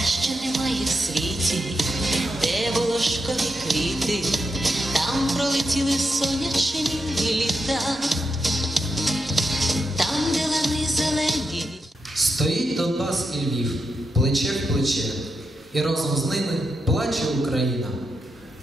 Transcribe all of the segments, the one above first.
Та що немає в світі, де волошкові квіти, там пролетіли сонячині літа, там, де лани зелені. Стоїть Донбас і Львів, плече в плече, і разом з ними плаче Україна.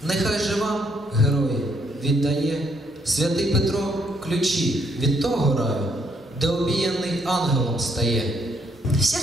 Нехай же вам, герої, віддає святий Петро ключі від того раю, де обіяний ангелом стає. Вся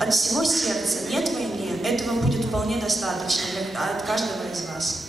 от всего сердца «нет войне». Этого будет вполне достаточно для, от каждого из вас.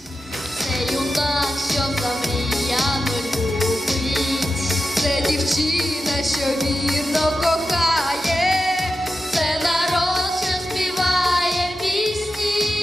Це юнак, що замріяно любить, це дівчина, що вірно кохає, це народ, що співає пісні.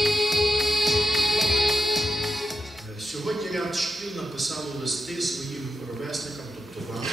Сьогодні ряд шкіл написали листи своїм ровесникам, тобто вам,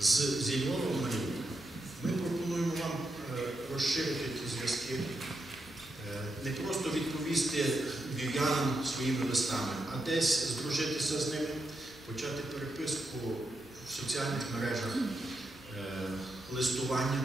з, зі розширити ті зв'язки, е, не просто відповісти львів'янам своїми листами, а десь здружитися з ними, почати переписку в соціальних мережах е, листування.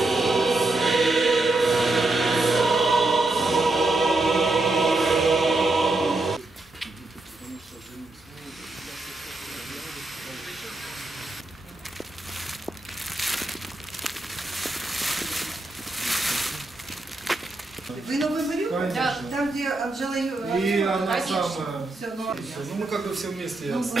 Вы новый Мариуполь? Конечно. Там, где Анжела Ю- И она самая. Всё, ну, Ну мы как бы все вместе ну, вы.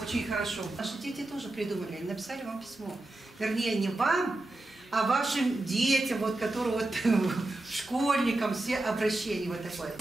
Очень хорошо. Наши дети тоже придумали, они написали вам письмо. Вернее, не вам, а вашим детям, вот, которые вот школьникам, все обращения вот такое.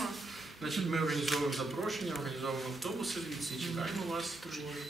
Значить, ми організовуємо запрошення, організовуємо автобуси звідси і чекаємо вас тижневі.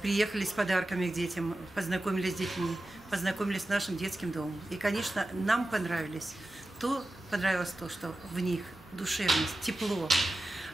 Приехали с подарками к детям, познакомились с детьми, познакомились с нашим детским домом. И, конечно, нам понравились. То понравилось то, что в них душевность, тепло,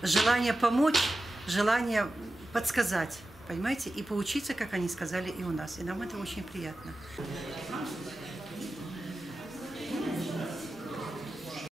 желание помочь, желание подсказать, понимаете, и поучиться, как они сказали и у нас. И нам это очень приятно.